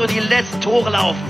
und die letzten Tore laufen.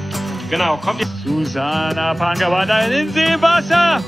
Genau, kommt jetzt. Susanna Pankova, da im Wasser.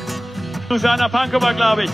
Susanna Pankova, glaube ich.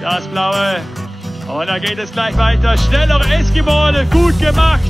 Das Blaue. Und da geht es gleich weiter. Schnellere Eskimole, gut gemacht.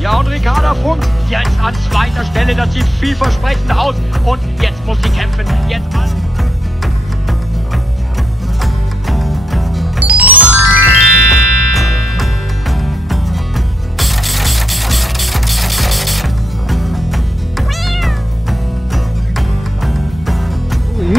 Ja, und Ricarda Funk jetzt an zweiter Stelle. Das sieht vielversprechend aus. Und jetzt muss sie kämpfen. Jetzt an.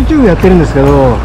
YouTube やってるんですけど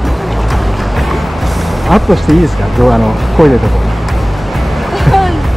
アップしていいですか？動画の声でとこ。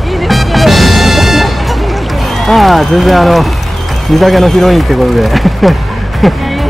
いいですけどああ全然あの見かけのヒロインってことで。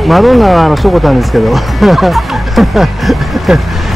マドンナはあのショコタンですけど。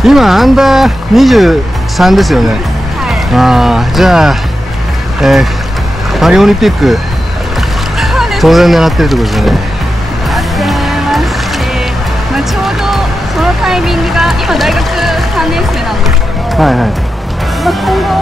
今アンダー23ですよね、ああじゃあ、えーパリオリンピック当然狙ってるってことですよねそのタイミングが今大学3年生なんですけど、はいはいまあ、今後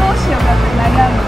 どうしようかって悩む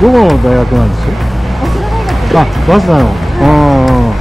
どこの大学なんです早稲田大学あ早稲田のうん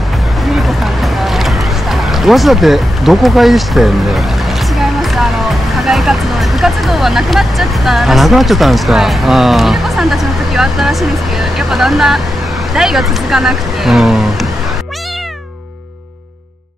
ゆり子さんとかした早稲田ってどこ会でしたよ。ね違います。あの課外活動で部活動はなくなっちゃったらしいあなくなっちゃったんですか？はい、あゆり子さんたちの時はあったらしいんですけどやっぱだんだん代が続かなくて、うん。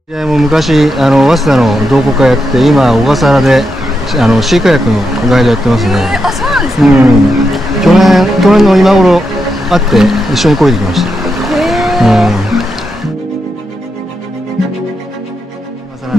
いやもう昔あの早稲田の同好会やって今小笠原であのシーカヤックのガイドやってますえねーあそうなんですか、うん。去年去年の今頃会って一緒に漕いできました。へうん。噂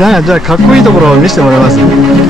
なんかじゃあかっこいいところを見せてもらえます？ーい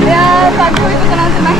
やーかっこいいとこなんてない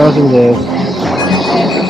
causing the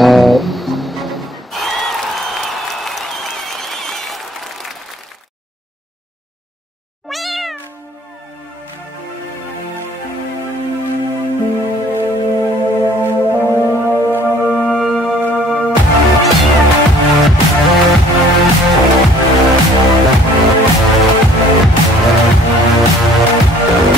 uh,